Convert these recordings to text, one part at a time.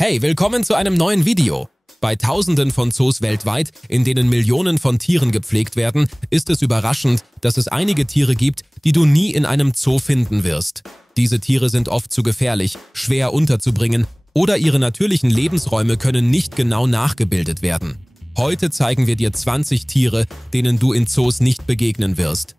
Hey, willkommen zu einem neuen Video. Bei Tausenden von Zoos weltweit, in denen Millionen von Tieren gepflegt werden, ist es überraschend, dass es einige Tiere gibt, die du nie in einem Zoo finden wirst. Diese Tiere sind oft zu gefährlich, schwer unterzubringen oder ihre natürlichen Lebensräume können nicht genau nachgebildet werden. Heute zeigen wir dir 20 Tiere, denen du in Zoos nicht begegnen wirst.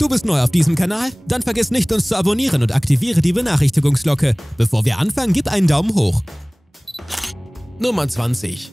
Du bist neu auf diesem Kanal? Dann vergiss nicht, uns zu abonnieren und aktiviere die Benachrichtigungsglocke. Bevor wir anfangen, gib einen Daumen hoch. Nummer 20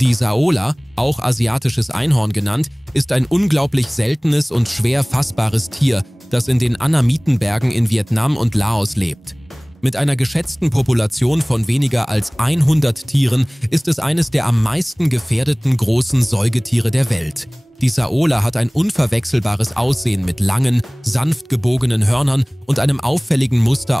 Die Saola, auch asiatisches Einhorn genannt, ist ein unglaublich seltenes und schwer fassbares Tier, das in den Annamitenbergen in Vietnam und Laos lebt. Mit einer geschätzten Population von weniger als 100 Tieren ist es eines der am meisten gefährdeten großen Säugetiere der Welt. Die Saola hat ein unverwechselbares Aussehen mit langen, sanft gebogenen Hörnern und einem auffälligen Muster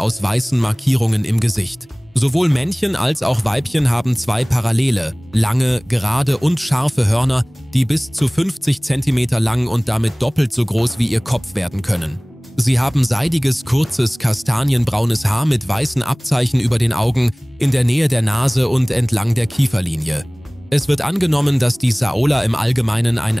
aus weißen Markierungen im Gesicht. Sowohl Männchen als auch Weibchen haben zwei parallele, lange, gerade und scharfe Hörner, die bis zu 50 cm lang und damit doppelt so groß wie ihr Kopf werden können. Sie haben seidiges, kurzes, kastanienbraunes Haar mit weißen Abzeichen über den Augen, in der Nähe der Nase und entlang der Kieferlinie. Es wird angenommen, dass die Saola im Allgemeinen ein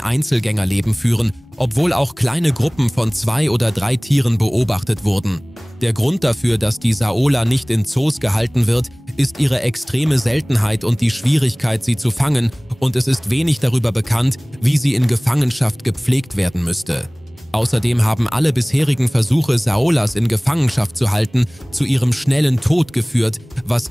Einzelgängerleben führen, obwohl auch kleine Gruppen von zwei oder drei Tieren beobachtet wurden. Der Grund dafür, dass die Saola nicht in Zoos gehalten wird, ist ihre extreme Seltenheit und die Schwierigkeit, sie zu fangen, und es ist wenig darüber bekannt, wie sie in Gefangenschaft gepflegt werden müsste. Außerdem haben alle bisherigen Versuche, Saolas in Gefangenschaft zu halten, zu ihrem schnellen Tod geführt, was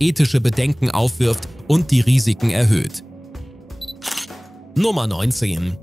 ethische Bedenken aufwirft und die Risiken erhöht. Nummer 19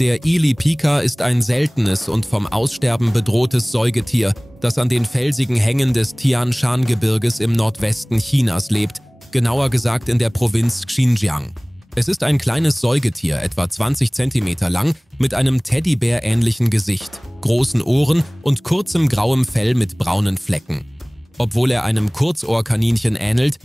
Der Ili Pika ist ein seltenes und vom Aussterben bedrohtes Säugetier, das an den felsigen Hängen des Tian Shan Gebirges im Nordwesten Chinas lebt, genauer gesagt in der Provinz Xinjiang. Es ist ein kleines Säugetier, etwa 20 cm lang, mit einem Teddybär-ähnlichen Gesicht, großen Ohren und kurzem grauem Fell mit braunen Flecken. Obwohl er einem Kurzohrkaninchen ähnelt,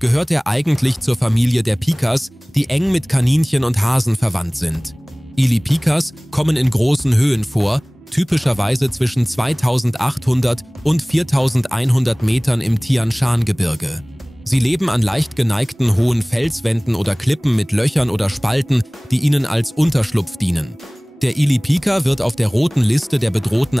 gehört er eigentlich zur Familie der Pikas, die eng mit Kaninchen und Hasen verwandt sind. Ili-Pikas kommen in großen Höhen vor, typischerweise zwischen 2800 und 4100 Metern im Tian Shan Gebirge. Sie leben an leicht geneigten hohen Felswänden oder Klippen mit Löchern oder Spalten, die ihnen als Unterschlupf dienen. Der Ili-Pika wird auf der roten Liste der bedrohten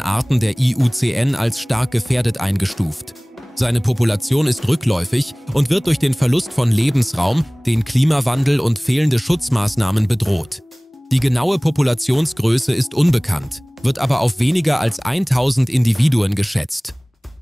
Arten der IUCN als stark gefährdet eingestuft. Seine Population ist rückläufig und wird durch den Verlust von Lebensraum, den Klimawandel und fehlende Schutzmaßnahmen bedroht. Die genaue Populationsgröße ist unbekannt, wird aber auf weniger als 1000 Individuen geschätzt.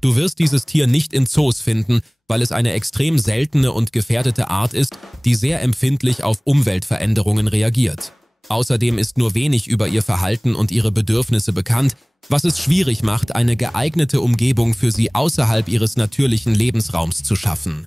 Du wirst dieses Tier nicht in Zoos finden, weil es eine extrem seltene und gefährdete Art ist, die sehr empfindlich auf Umweltveränderungen reagiert. Außerdem ist nur wenig über ihr Verhalten und ihre Bedürfnisse bekannt, was es schwierig macht, eine geeignete Umgebung für sie außerhalb ihres natürlichen Lebensraums zu schaffen.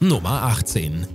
Nummer 18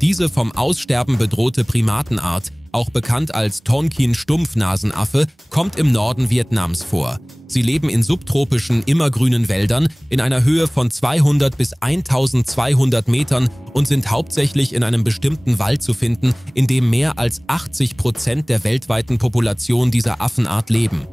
Diese vom Aussterben bedrohte Primatenart, auch bekannt als Tonkin-Stumpfnasenaffe, kommt im Norden Vietnams vor. Sie leben in subtropischen, immergrünen Wäldern in einer Höhe von 200 bis 1200 Metern und sind hauptsächlich in einem bestimmten Wald zu finden, in dem mehr als 80 Prozent der weltweiten Population dieser Affenart leben.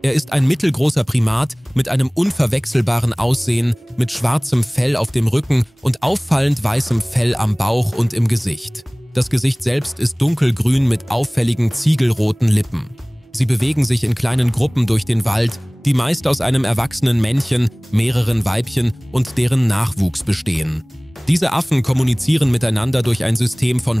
Er ist ein mittelgroßer Primat mit einem unverwechselbaren Aussehen, mit schwarzem Fell auf dem Rücken und auffallend weißem Fell am Bauch und im Gesicht. Das Gesicht selbst ist dunkelgrün mit auffälligen ziegelroten Lippen. Sie bewegen sich in kleinen Gruppen durch den Wald die meist aus einem erwachsenen Männchen, mehreren Weibchen und deren Nachwuchs bestehen. Diese Affen kommunizieren miteinander durch ein System von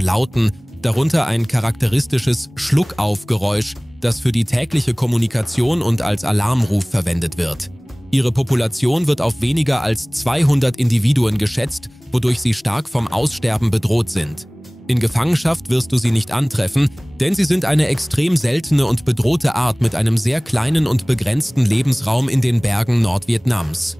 Lauten, darunter ein charakteristisches Schluckaufgeräusch, das für die tägliche Kommunikation und als Alarmruf verwendet wird. Ihre Population wird auf weniger als 200 Individuen geschätzt, wodurch sie stark vom Aussterben bedroht sind. In Gefangenschaft wirst du sie nicht antreffen, denn sie sind eine extrem seltene und bedrohte Art mit einem sehr kleinen und begrenzten Lebensraum in den Bergen Nordvietnams.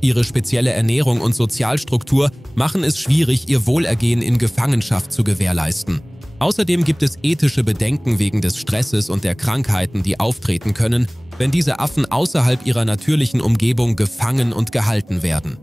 Ihre spezielle Ernährung und Sozialstruktur machen es schwierig, ihr Wohlergehen in Gefangenschaft zu gewährleisten. Außerdem gibt es ethische Bedenken wegen des Stresses und der Krankheiten, die auftreten können, wenn diese Affen außerhalb ihrer natürlichen Umgebung gefangen und gehalten werden.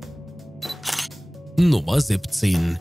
Nummer 17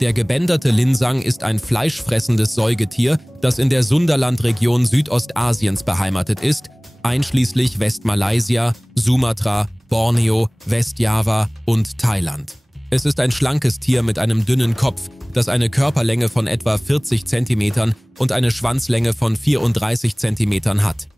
der gebänderte Linsang ist ein fleischfressendes Säugetier, das in der Sunderland-Region Südostasiens beheimatet ist, einschließlich Westmalaysia, Sumatra, Borneo, Westjava und Thailand. Es ist ein schlankes Tier mit einem dünnen Kopf, das eine Körperlänge von etwa 40 cm und eine Schwanzlänge von 34 cm hat.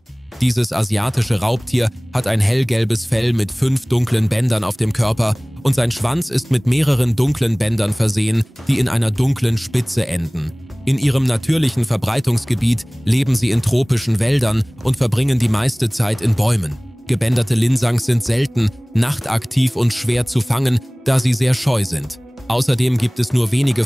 Dieses asiatische Raubtier hat ein hellgelbes Fell mit fünf dunklen Bändern auf dem Körper und sein Schwanz ist mit mehreren dunklen Bändern versehen, die in einer dunklen Spitze enden. In ihrem natürlichen Verbreitungsgebiet leben sie in tropischen Wäldern und verbringen die meiste Zeit in Bäumen. Gebänderte Linsangs sind selten, nachtaktiv und schwer zu fangen, da sie sehr scheu sind. Außerdem gibt es nur wenige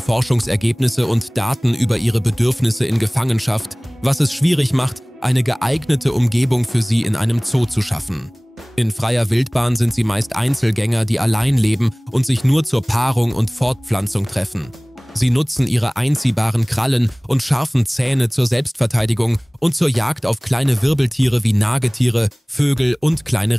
Forschungsergebnisse und Daten über ihre Bedürfnisse in Gefangenschaft, was es schwierig macht, eine geeignete Umgebung für sie in einem Zoo zu schaffen. In freier Wildbahn sind sie meist Einzelgänger, die allein leben und sich nur zur Paarung und Fortpflanzung treffen. Sie nutzen ihre einziehbaren Krallen und scharfen Zähne zur Selbstverteidigung und zur Jagd auf kleine Wirbeltiere wie Nagetiere, Vögel und kleine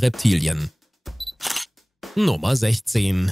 Reptilien. Nummer 16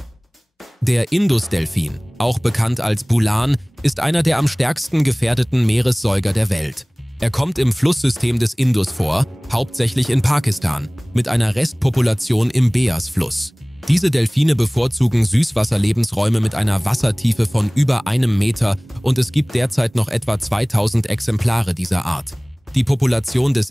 Der Indusdelfin, auch bekannt als Bulan, ist einer der am stärksten gefährdeten Meeressäuger der Welt. Er kommt im Flusssystem des Indus vor, hauptsächlich in Pakistan, mit einer Restpopulation im Beas-Fluss. Diese Delfine bevorzugen Süßwasserlebensräume mit einer Wassertiefe von über einem Meter und es gibt derzeit noch etwa 2000 Exemplare dieser Art. Die Population des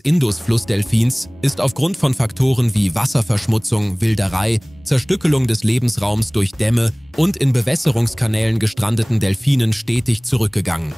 Indus-Flussdelfins ist aufgrund von Faktoren wie Wasserverschmutzung, Wilderei, Zerstückelung des Lebensraums durch Dämme und in Bewässerungskanälen gestrandeten Delfinen stetig zurückgegangen.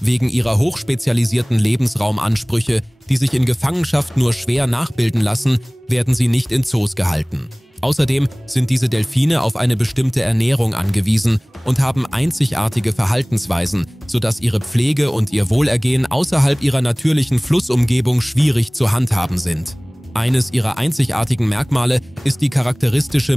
Wegen ihrer hochspezialisierten Lebensraumansprüche, die sich in Gefangenschaft nur schwer nachbilden lassen, werden sie nicht in Zoos gehalten. Außerdem sind diese Delfine auf eine bestimmte Ernährung angewiesen und haben einzigartige Verhaltensweisen, sodass ihre Pflege und ihr Wohlergehen außerhalb ihrer natürlichen Flussumgebung schwierig zu handhaben sind. Eines ihrer einzigartigen Merkmale ist die charakteristische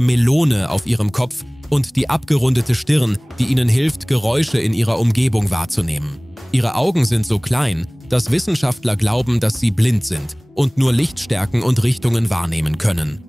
Melone auf ihrem Kopf und die abgerundete Stirn, die ihnen hilft, Geräusche in ihrer Umgebung wahrzunehmen. Ihre Augen sind so klein, dass Wissenschaftler glauben, dass sie blind sind und nur Lichtstärken und Richtungen wahrnehmen können.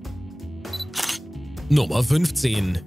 Nummer 15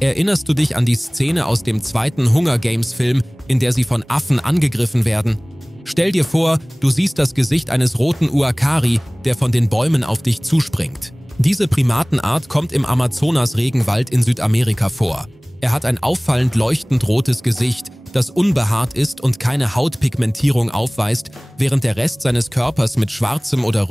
Erinnerst du dich an die Szene aus dem zweiten Hunger Games Film, in der sie von Affen angegriffen werden? Stell dir vor, du siehst das Gesicht eines roten Uakari, der von den Bäumen auf dich zuspringt. Diese Primatenart kommt im Amazonas-Regenwald in Südamerika vor. Er hat ein auffallend leuchtend rotes Gesicht, das unbehaart ist und keine Hautpigmentierung aufweist, während der Rest seines Körpers mit schwarzem oder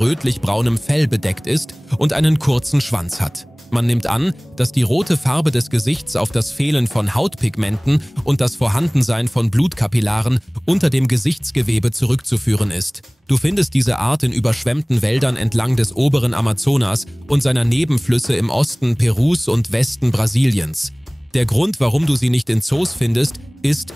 rötlich-braunem Fell bedeckt ist und einen kurzen Schwanz hat. Man nimmt an, dass die rote Farbe des Gesichts auf das Fehlen von Hautpigmenten und das Vorhandensein von Blutkapillaren unter dem Gesichtsgewebe zurückzuführen ist. Du findest diese Art in überschwemmten Wäldern entlang des oberen Amazonas und seiner Nebenflüsse im Osten Perus und Westen Brasiliens. Der Grund, warum du sie nicht in Zoos findest, ist,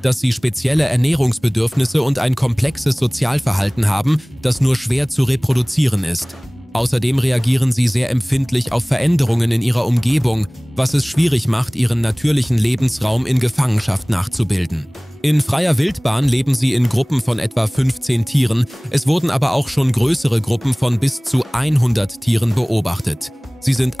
dass sie spezielle Ernährungsbedürfnisse und ein komplexes Sozialverhalten haben, das nur schwer zu reproduzieren ist. Außerdem reagieren sie sehr empfindlich auf Veränderungen in ihrer Umgebung, was es schwierig macht, ihren natürlichen Lebensraum in Gefangenschaft nachzubilden. In freier Wildbahn leben sie in Gruppen von etwa 15 Tieren, es wurden aber auch schon größere Gruppen von bis zu 100 Tieren beobachtet. Sie sind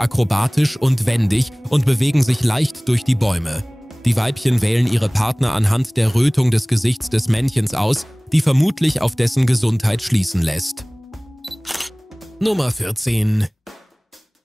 akrobatisch und wendig und bewegen sich leicht durch die Bäume. Die Weibchen wählen ihre Partner anhand der Rötung des Gesichts des Männchens aus, die vermutlich auf dessen Gesundheit schließen lässt. Nummer 14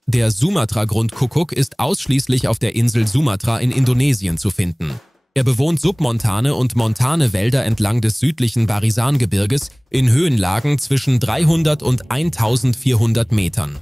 Der Sumatra-Grundkuckuck ist ausschließlich auf der Insel Sumatra in Indonesien zu finden. Er bewohnt submontane und montane Wälder entlang des südlichen Barisan-Gebirges in Höhenlagen zwischen 300 und 1400 Metern.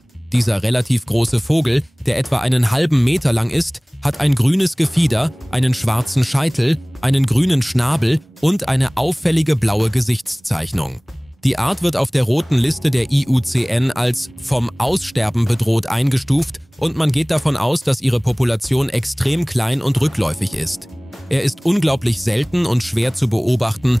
Dieser relativ große Vogel, der etwa einen halben Meter lang ist, hat ein grünes Gefieder, einen schwarzen Scheitel, einen grünen Schnabel und eine auffällige blaue Gesichtszeichnung. Die Art wird auf der roten Liste der IUCN als vom Aussterben bedroht eingestuft und man geht davon aus, dass ihre Population extrem klein und rückläufig ist. Er ist unglaublich selten und schwer zu beobachten,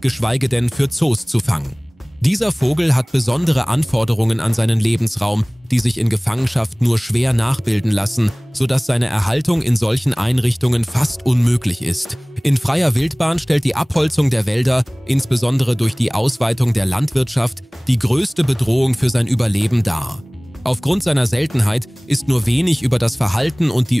geschweige denn für Zoos zu fangen. Dieser Vogel hat besondere Anforderungen an seinen Lebensraum, die sich in Gefangenschaft nur schwer nachbilden lassen, sodass seine Erhaltung in solchen Einrichtungen fast unmöglich ist. In freier Wildbahn stellt die Abholzung der Wälder, insbesondere durch die Ausweitung der Landwirtschaft, die größte Bedrohung für sein Überleben dar. Aufgrund seiner Seltenheit ist nur wenig über das Verhalten und die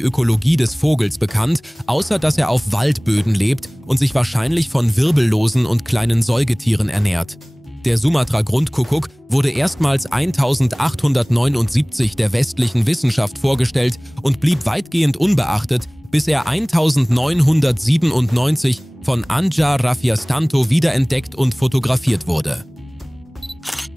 Ökologie des Vogels bekannt, außer dass er auf Waldböden lebt und sich wahrscheinlich von Wirbellosen und kleinen Säugetieren ernährt. Der Sumatra-Grundkuckuck wurde erstmals 1879 der westlichen Wissenschaft vorgestellt und blieb weitgehend unbeachtet, bis er 1997 von Anja Raffiastanto wiederentdeckt und fotografiert wurde.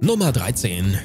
Nummer 13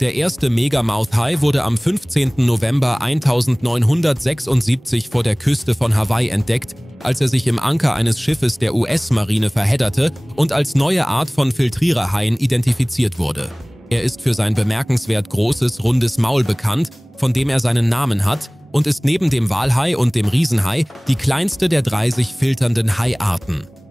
der erste Megamouth High wurde am 15. November 1976 vor der Küste von Hawaii entdeckt, als er sich im Anker eines Schiffes der US-Marine verhedderte und als neue Art von Filtriererhaien identifiziert wurde. Er ist für sein bemerkenswert großes, rundes Maul bekannt, von dem er seinen Namen hat, und ist neben dem Walhai und dem Riesenhai die kleinste der drei sich filternden Haiarten.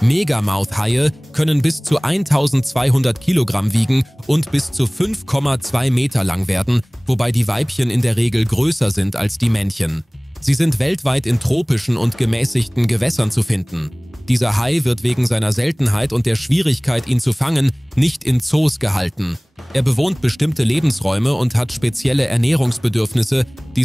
Megamouth-Haie können bis zu 1200 Kilogramm wiegen und bis zu 5,2 Meter lang werden, wobei die Weibchen in der Regel größer sind als die Männchen. Sie sind weltweit in tropischen und gemäßigten Gewässern zu finden. Dieser Hai wird wegen seiner Seltenheit und der Schwierigkeit, ihn zu fangen, nicht in Zoos gehalten. Er bewohnt bestimmte Lebensräume und hat spezielle Ernährungsbedürfnisse, die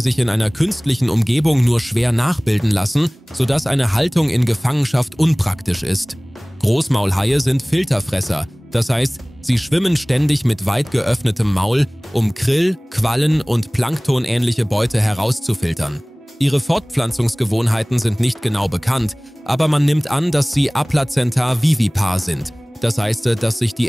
sich in einer künstlichen Umgebung nur schwer nachbilden lassen, sodass eine Haltung in Gefangenschaft unpraktisch ist. Großmaulhaie sind Filterfresser, das heißt, sie schwimmen ständig mit weit geöffnetem Maul, um Krill, Quallen und planktonähnliche Beute herauszufiltern. Ihre Fortpflanzungsgewohnheiten sind nicht genau bekannt, aber man nimmt an, dass sie aplazentar vivipar sind. Das heißt, dass sich die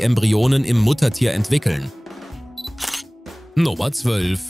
Embryonen im Muttertier entwickeln. Nummer 12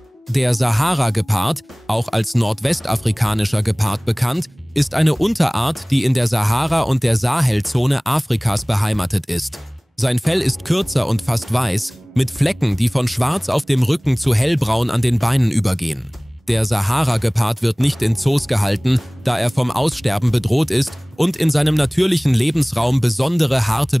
Der Sahara-Gepard, auch als nordwestafrikanischer Gepard bekannt, ist eine Unterart, die in der Sahara und der Sahelzone Afrikas beheimatet ist. Sein Fell ist kürzer und fast weiß, mit Flecken, die von schwarz auf dem Rücken zu hellbraun an den Beinen übergehen. Der Sahara-Gepard wird nicht in Zoos gehalten, da er vom Aussterben bedroht ist und in seinem natürlichen Lebensraum besondere harte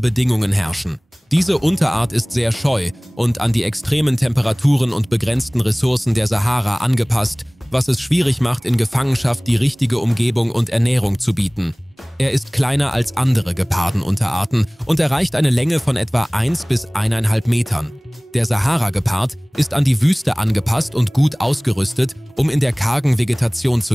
Bedingungen herrschen. Diese Unterart ist sehr scheu und an die extremen Temperaturen und begrenzten Ressourcen der Sahara angepasst, was es schwierig macht, in Gefangenschaft die richtige Umgebung und Ernährung zu bieten. Er ist kleiner als andere Gepardenunterarten und erreicht eine Länge von etwa 1 bis 1,5 Metern. Der Sahara-Gepard ist an die Wüste angepasst und gut ausgerüstet, um in der kargen Vegetation zu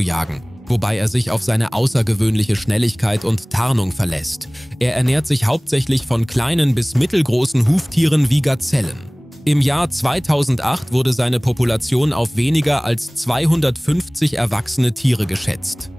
jagen, wobei er sich auf seine außergewöhnliche Schnelligkeit und Tarnung verlässt. Er ernährt sich hauptsächlich von kleinen bis mittelgroßen Huftieren wie Gazellen. Im Jahr 2008 wurde seine Population auf weniger als 250 erwachsene Tiere geschätzt.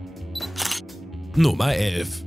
Nummer 11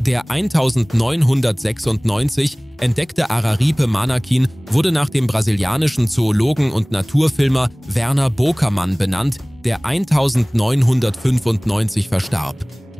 Der 1996 entdeckte Araripe Manakin wurde nach dem brasilianischen Zoologen und Naturfilmer Werner Bokermann benannt, der 1995 verstarb.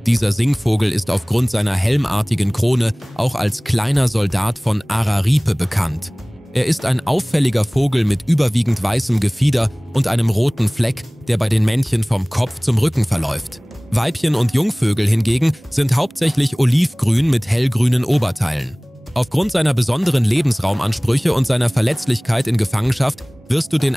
Dieser Singvogel ist aufgrund seiner helmartigen Krone auch als kleiner Soldat von Araripe bekannt. Er ist ein auffälliger Vogel mit überwiegend weißem Gefieder und einem roten Fleck, der bei den Männchen vom Kopf zum Rücken verläuft. Weibchen und Jungvögel hingegen sind hauptsächlich olivgrün mit hellgrünen Oberteilen. Aufgrund seiner besonderen Lebensraumansprüche und seiner Verletzlichkeit in Gefangenschaft wirst du den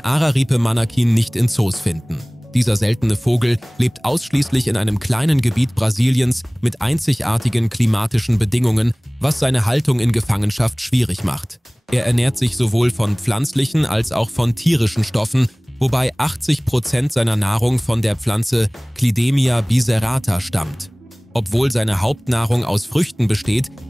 Araripe-Manakin nicht in Zoos finden. Dieser seltene Vogel lebt ausschließlich in einem kleinen Gebiet Brasiliens mit einzigartigen klimatischen Bedingungen, was seine Haltung in Gefangenschaft schwierig macht. Er ernährt sich sowohl von pflanzlichen als auch von tierischen Stoffen, wobei 80 Prozent seiner Nahrung von der Pflanze Clidemia biserata stammt. Obwohl seine Hauptnahrung aus Früchten besteht,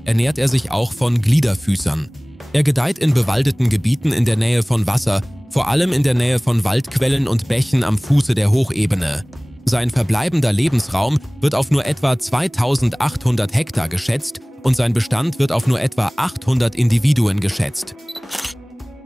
ernährt er sich auch von Gliederfüßern. Er gedeiht in bewaldeten Gebieten in der Nähe von Wasser, vor allem in der Nähe von Waldquellen und Bächen am Fuße der Hochebene. Sein verbleibender Lebensraum wird auf nur etwa 2800 Hektar geschätzt und sein Bestand wird auf nur etwa 800 Individuen geschätzt.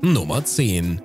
Nummer 10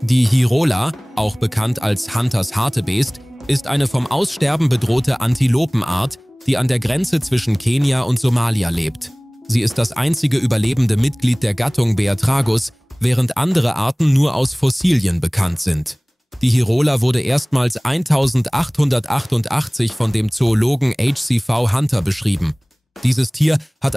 Die Hirola, auch bekannt als Hunters Hartebeest, ist eine vom Aussterben bedrohte Antilopenart, die an der Grenze zwischen Kenia und Somalia lebt. Sie ist das einzige überlebende Mitglied der Gattung Beatragus, während andere Arten nur aus Fossilien bekannt sind. Die Hirola wurde erstmals 1888 von dem Zoologen H.C.V. Hunter beschrieben. Dieses Tier hat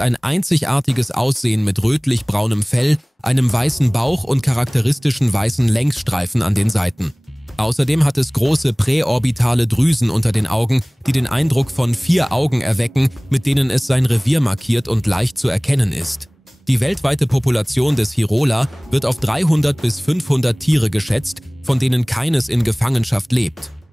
ein einzigartiges Aussehen mit rötlich-braunem Fell, einem weißen Bauch und charakteristischen weißen Längsstreifen an den Seiten. Außerdem hat es große präorbitale Drüsen unter den Augen, die den Eindruck von vier Augen erwecken, mit denen es sein Revier markiert und leicht zu erkennen ist. Die weltweite Population des Hirola wird auf 300 bis 500 Tiere geschätzt, von denen keines in Gefangenschaft lebt.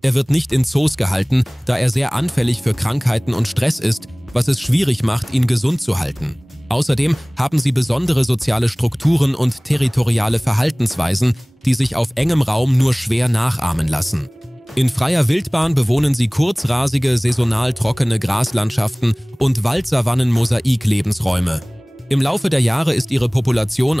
Er wird nicht in Zoos gehalten, da er sehr anfällig für Krankheiten und Stress ist, was es schwierig macht, ihn gesund zu halten. Außerdem haben sie besondere soziale Strukturen und territoriale Verhaltensweisen, die sich auf engem Raum nur schwer nachahmen lassen. In freier Wildbahn bewohnen sie kurzrasige, saisonal trockene Graslandschaften und Waldsavannen-Mosaik-Lebensräume. Im Laufe der Jahre ist ihre Population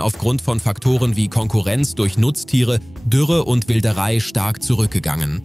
aufgrund von Faktoren wie Konkurrenz durch Nutztiere, Dürre und Wilderei stark zurückgegangen.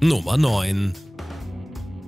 Nummer 9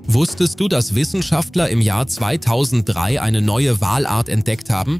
Wusstest du, dass Wissenschaftler im Jahr 2003 eine neue Walart entdeckt haben?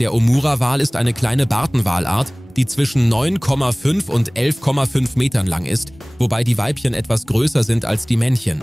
Der Omura-Wal ist eine kleine Bartenwalart, die zwischen 9,5 und 11,5 Metern lang ist, wobei die Weibchen etwas größer sind als die Männchen.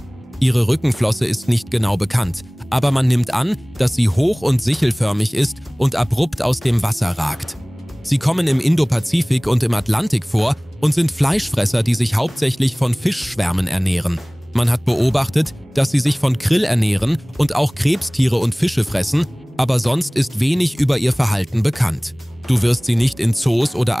Ihre Rückenflosse ist nicht genau bekannt, aber man nimmt an, dass sie hoch und sichelförmig ist und abrupt aus dem Wasser ragt. Sie kommen im Indopazifik und im Atlantik vor und sind Fleischfresser, die sich hauptsächlich von Fischschwärmen ernähren. Man hat beobachtet, dass sie sich von Krill ernähren und auch Krebstiere und Fische fressen, aber sonst ist wenig über ihr Verhalten bekannt. Du wirst sie nicht in Zoos oder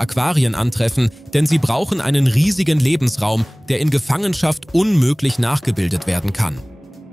Aquarien antreffen, denn sie brauchen einen riesigen Lebensraum, der in Gefangenschaft unmöglich nachgebildet werden kann.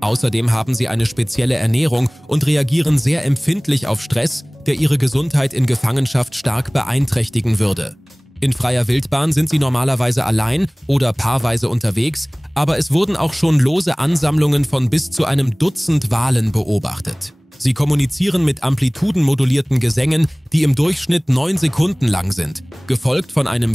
Außerdem haben sie eine spezielle Ernährung und reagieren sehr empfindlich auf Stress, der ihre Gesundheit in Gefangenschaft stark beeinträchtigen würde. In freier Wildbahn sind sie normalerweise allein oder paarweise unterwegs, aber es wurden auch schon lose Ansammlungen von bis zu einem Dutzend Walen beobachtet. Sie kommunizieren mit amplitudenmodulierten Gesängen, die im Durchschnitt neun Sekunden lang sind, gefolgt von einem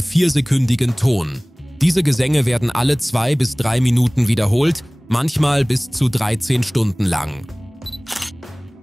viersekündigen Ton. Diese Gesänge werden alle zwei bis drei Minuten wiederholt, manchmal bis zu 13 Stunden lang.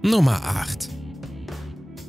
Nummer 8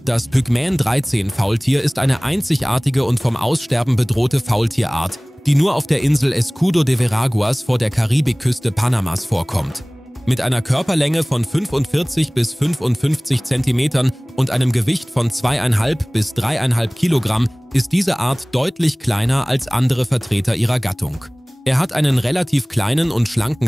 Das Pygmäen 13 Faultier ist eine einzigartige und vom Aussterben bedrohte Faultierart, die nur auf der Insel Escudo de Veraguas vor der Karibikküste Panamas vorkommt. Mit einer Körperlänge von 45 bis 55 cm und einem Gewicht von 2,5 bis 3,5 Kilogramm ist diese Art deutlich kleiner als andere Vertreter ihrer Gattung. Er hat einen relativ kleinen und schlanken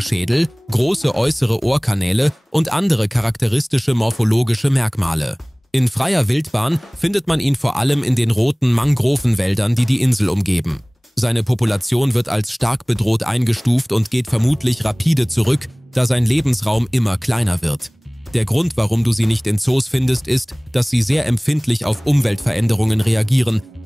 Schädel, große äußere Ohrkanäle und andere charakteristische morphologische Merkmale. In freier Wildbahn findet man ihn vor allem in den roten Mangrovenwäldern, die die Insel umgeben. Seine Population wird als stark bedroht eingestuft und geht vermutlich rapide zurück, da sein Lebensraum immer kleiner wird. Der Grund, warum du sie nicht in Zoos findest, ist, dass sie sehr empfindlich auf Umweltveränderungen reagieren,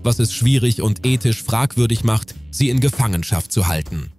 was es schwierig und ethisch fragwürdig macht, sie in Gefangenschaft zu halten.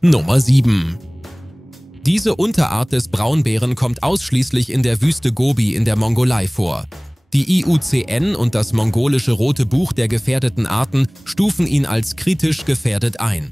Nummer 7 Diese Unterart des Braunbären kommt ausschließlich in der Wüste Gobi in der Mongolei vor. Die IUCN und das mongolische Rote Buch der gefährdeten Arten stufen ihn als kritisch gefährdet ein.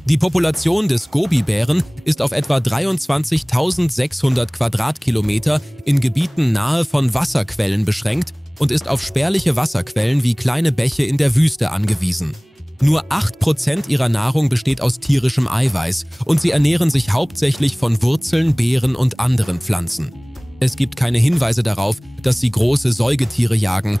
Die Population des Gobi-Bären ist auf etwa 23.600 Quadratkilometer in Gebieten nahe von Wasserquellen beschränkt und ist auf spärliche Wasserquellen wie kleine Bäche in der Wüste angewiesen. Nur 8% ihrer Nahrung besteht aus tierischem Eiweiß und sie ernähren sich hauptsächlich von Wurzeln, Beeren und anderen Pflanzen. Es gibt keine Hinweise darauf, dass sie große Säugetiere jagen,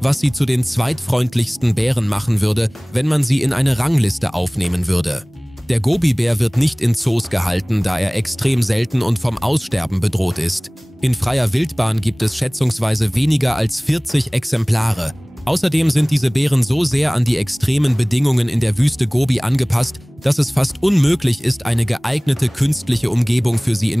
was sie zu den zweitfreundlichsten Bären machen würde, wenn man sie in eine Rangliste aufnehmen würde. Der Gobi-Bär wird nicht in Zoos gehalten, da er extrem selten und vom Aussterben bedroht ist. In freier Wildbahn gibt es schätzungsweise weniger als 40 Exemplare. Außerdem sind diese Bären so sehr an die extremen Bedingungen in der Wüste Gobi angepasst, dass es fast unmöglich ist, eine geeignete künstliche Umgebung für sie in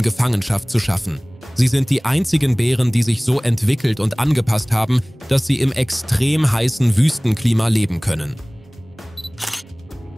Gefangenschaft zu schaffen. Sie sind die einzigen Bären, die sich so entwickelt und angepasst haben, dass sie im extrem heißen Wüstenklima leben können.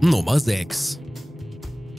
Nummer 6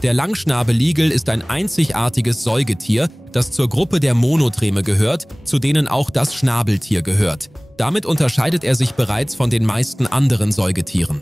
der Langschnabeligel ist ein einzigartiges Säugetier, das zur Gruppe der Monotreme gehört, zu denen auch das Schnabeltier gehört. Damit unterscheidet er sich bereits von den meisten anderen Säugetieren.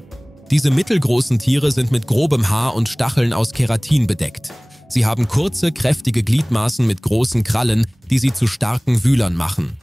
Diese mittelgroßen Tiere sind mit grobem Haar und Stacheln aus Keratin bedeckt. Sie haben kurze, kräftige Gliedmaßen mit großen Krallen, die sie zu starken Wühlern machen.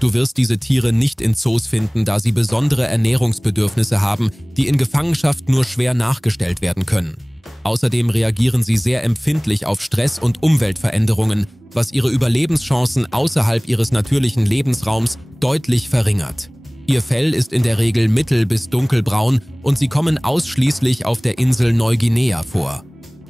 Du wirst diese Tiere nicht in Zoos finden, da sie besondere Ernährungsbedürfnisse haben, die in Gefangenschaft nur schwer nachgestellt werden können. Außerdem reagieren sie sehr empfindlich auf Stress und Umweltveränderungen, was ihre Überlebenschancen außerhalb ihres natürlichen Lebensraums deutlich verringert. Ihr Fell ist in der Regel mittel- bis dunkelbraun und sie kommen ausschließlich auf der Insel Neuguinea vor.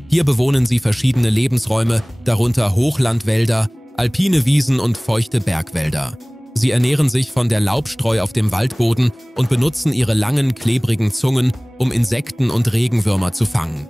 Hier bewohnen sie verschiedene Lebensräume, darunter Hochlandwälder, alpine Wiesen und feuchte Bergwälder. Sie ernähren sich von der Laubstreu auf dem Waldboden und benutzen ihre langen, klebrigen Zungen, um Insekten und Regenwürmer zu fangen.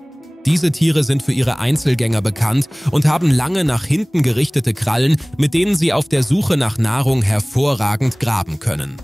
Diese Tiere sind für ihre Einzelgänger bekannt und haben lange nach hinten gerichtete Krallen, mit denen sie auf der Suche nach Nahrung hervorragend graben können.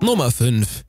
Nummer 5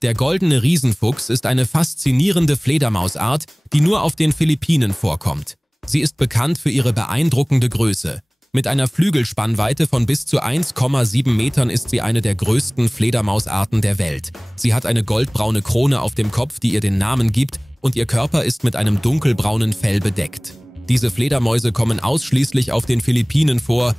Der goldene Riesenfuchs ist eine faszinierende Fledermausart, die nur auf den Philippinen vorkommt. Sie ist bekannt für ihre beeindruckende Größe. Mit einer Flügelspannweite von bis zu 1,7 Metern ist sie eine der größten Fledermausarten der Welt. Sie hat eine goldbraune Krone auf dem Kopf, die ihr den Namen gibt, und ihr Körper ist mit einem dunkelbraunen Fell bedeckt. Diese Fledermäuse kommen ausschließlich auf den Philippinen vor,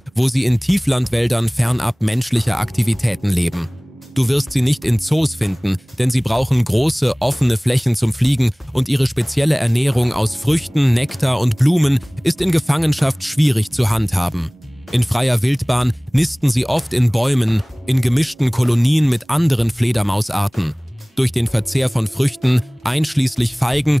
wo sie in Tieflandwäldern fernab menschlicher Aktivitäten leben. Du wirst sie nicht in Zoos finden, denn sie brauchen große, offene Flächen zum Fliegen und ihre spezielle Ernährung aus Früchten, Nektar und Blumen ist in Gefangenschaft schwierig zu handhaben. In freier Wildbahn nisten sie oft in Bäumen, in gemischten Kolonien mit anderen Fledermausarten. Durch den Verzehr von Früchten, einschließlich Feigen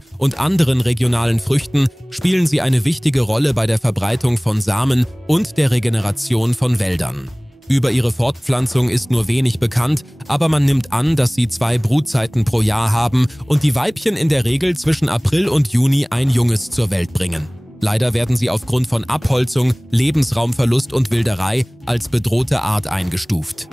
und anderen regionalen Früchten, spielen sie eine wichtige Rolle bei der Verbreitung von Samen und der Regeneration von Wäldern. Über ihre Fortpflanzung ist nur wenig bekannt, aber man nimmt an, dass sie zwei Brutzeiten pro Jahr haben und die Weibchen in der Regel zwischen April und Juni ein Junges zur Welt bringen. Leider werden sie aufgrund von Abholzung, Lebensraumverlust und Wilderei als bedrohte Art eingestuft.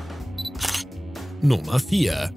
Nummer 4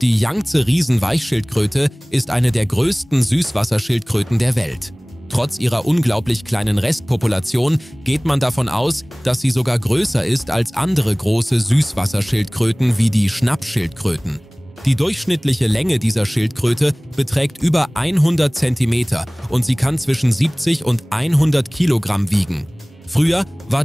Die Yangtze Riesenweichschildkröte ist eine der größten Süßwasserschildkröten der Welt. Trotz ihrer unglaublich kleinen Restpopulation geht man davon aus, dass sie sogar größer ist als andere große Süßwasserschildkröten wie die Schnappschildkröten. Die durchschnittliche Länge dieser Schildkröte beträgt über 100 cm und sie kann zwischen 70 und 100 Kilogramm wiegen. Früher war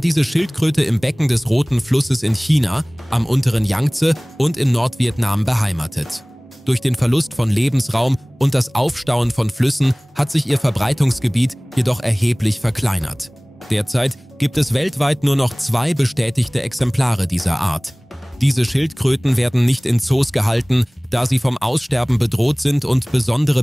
diese Schildkröte im Becken des Roten Flusses in China, am unteren Yangtze und in Nordvietnam beheimatet. Durch den Verlust von Lebensraum und das Aufstauen von Flüssen hat sich ihr Verbreitungsgebiet jedoch erheblich verkleinert. Derzeit gibt es weltweit nur noch zwei bestätigte Exemplare dieser Art. Diese Schildkröten werden nicht in Zoos gehalten, da sie vom Aussterben bedroht sind und besondere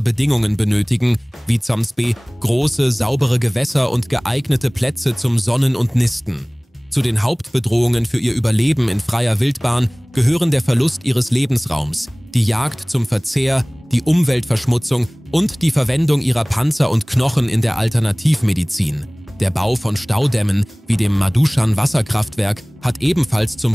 Bedingungen benötigen, wie Beispiel große, saubere Gewässer und geeignete Plätze zum Sonnen und Nisten. Zu den Hauptbedrohungen für ihr Überleben in freier Wildbahn gehören der Verlust ihres Lebensraums, die Jagd zum Verzehr, die Umweltverschmutzung und die Verwendung ihrer Panzer und Knochen in der Alternativmedizin. Der Bau von Staudämmen wie dem Madushan Wasserkraftwerk hat ebenfalls zum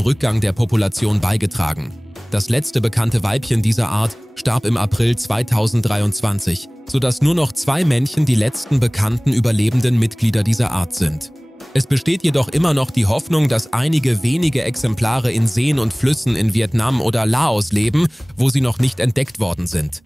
Rückgang der Population beigetragen. Das letzte bekannte Weibchen dieser Art starb im April 2023, sodass nur noch zwei Männchen die letzten bekannten überlebenden Mitglieder dieser Art sind. Es besteht jedoch immer noch die Hoffnung, dass einige wenige Exemplare in Seen und Flüssen in Vietnam oder Laos leben, wo sie noch nicht entdeckt worden sind.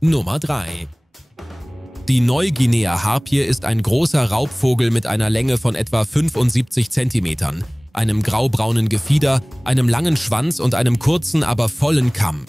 Nummer 3 Die Neuguinea-Harpie ist ein großer Raubvogel mit einer Länge von etwa 75 cm, einem graubraunen Gefieder, einem langen Schwanz und einem kurzen, aber vollen Kamm.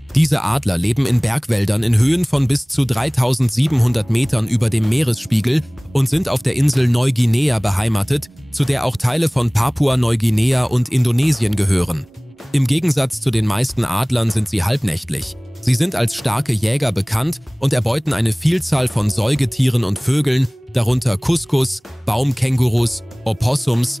Diese Adler leben in Bergwäldern in Höhen von bis zu 3700 Metern über dem Meeresspiegel und sind auf der Insel Neuguinea beheimatet, zu der auch Teile von Papua-Neuguinea und Indonesien gehören. Im Gegensatz zu den meisten Adlern sind sie halbnächtlich. Sie sind als starke Jäger bekannt und erbeuten eine Vielzahl von Säugetieren und Vögeln, darunter Kuskus, Baumkängurus, Opossums,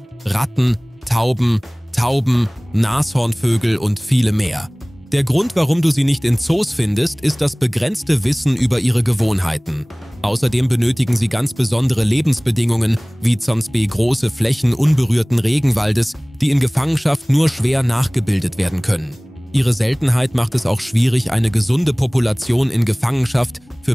Ratten, Tauben, Tauben, Nashornvögel und viele mehr. Der Grund, warum du sie nicht in Zoos findest, ist das begrenzte Wissen über ihre Gewohnheiten. Außerdem benötigen sie ganz besondere Lebensbedingungen, wie zum große Flächen unberührten Regenwaldes, die in Gefangenschaft nur schwer nachgebildet werden können. Ihre Seltenheit macht es auch schwierig, eine gesunde Population in Gefangenschaft für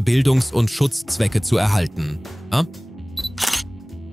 Bildungs- und Schutzzwecke zu erhalten. Ja?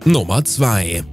Nummer 2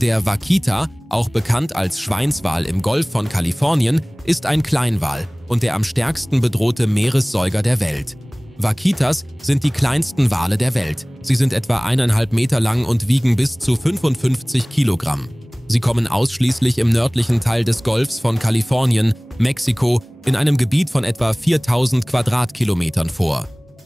Der Wakita auch bekannt als Schweinswal im Golf von Kalifornien, ist ein Kleinwal und der am stärksten bedrohte Meeressäuger der Welt. Wakitas sind die kleinsten Wale der Welt. Sie sind etwa eineinhalb Meter lang und wiegen bis zu 55 Kilogramm. Sie kommen ausschließlich im nördlichen Teil des Golfs von Kalifornien, Mexiko, in einem Gebiet von etwa 4000 Quadratkilometern vor.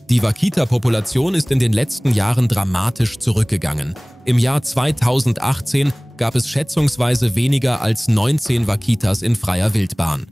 Die Wakita-Population ist in den letzten Jahren dramatisch zurückgegangen. Im Jahr 2018 gab es schätzungsweise weniger als 19 Wakitas in freier Wildbahn.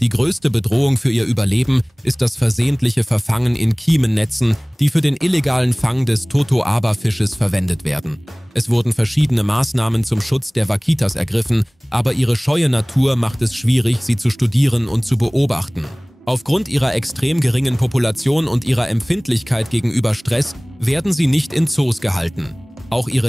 Die größte Bedrohung für ihr Überleben ist das versehentliche Verfangen in Kiemennetzen, die für den illegalen Fang des Totoaba-Fisches verwendet werden. Es wurden verschiedene Maßnahmen zum Schutz der Wakitas ergriffen, aber ihre scheue Natur macht es schwierig, sie zu studieren und zu beobachten. Aufgrund ihrer extrem geringen Population und ihrer Empfindlichkeit gegenüber Stress werden sie nicht in Zoos gehalten. Auch ihre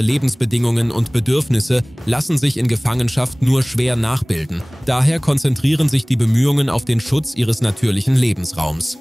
Lebensbedingungen und Bedürfnisse lassen sich in Gefangenschaft nur schwer nachbilden. Daher konzentrieren sich die Bemühungen auf den Schutz ihres natürlichen Lebensraums.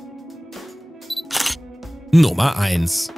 Nummer 1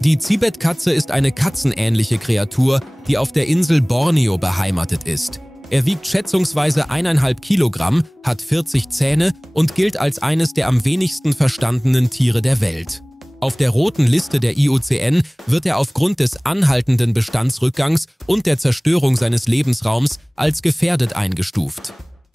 Die Zibet-Katze ist eine katzenähnliche Kreatur, die auf der Insel Borneo beheimatet ist. Er wiegt schätzungsweise eineinhalb Kilogramm, hat 40 Zähne und gilt als eines der am wenigsten verstandenen Tiere der Welt. Auf der roten Liste der IUCN wird er aufgrund des anhaltenden Bestandsrückgangs und der Zerstörung seines Lebensraums als gefährdet eingestuft.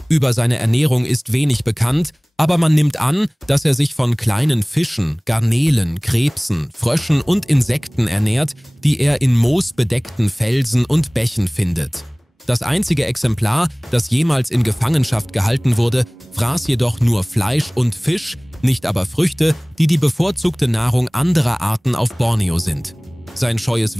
Über seine Ernährung ist wenig bekannt, aber man nimmt an, dass er sich von kleinen Fischen, Garnelen, Krebsen, Fröschen und Insekten ernährt, die er in moosbedeckten Felsen und Bächen findet. Das einzige Exemplar, das jemals in Gefangenschaft gehalten wurde, fraß jedoch nur Fleisch und Fisch, nicht aber Früchte, die die bevorzugte Nahrung anderer Arten auf Borneo sind. Sein scheues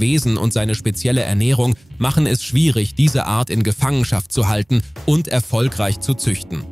Wesen und seine spezielle Ernährung machen es schwierig, diese Art in Gefangenschaft zu halten und erfolgreich zu züchten.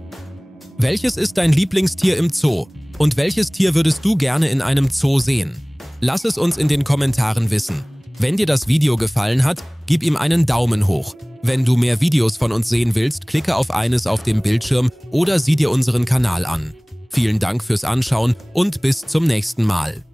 Welches ist dein Lieblingstier im Zoo? Und welches Tier würdest du gerne in einem Zoo sehen? Lass es uns in den Kommentaren wissen. Wenn dir das Video gefallen hat, gib ihm einen Daumen hoch. Wenn du mehr Videos von uns sehen willst, klicke auf eines auf dem Bildschirm oder sieh dir unseren Kanal an. Vielen Dank fürs Anschauen und bis zum nächsten Mal.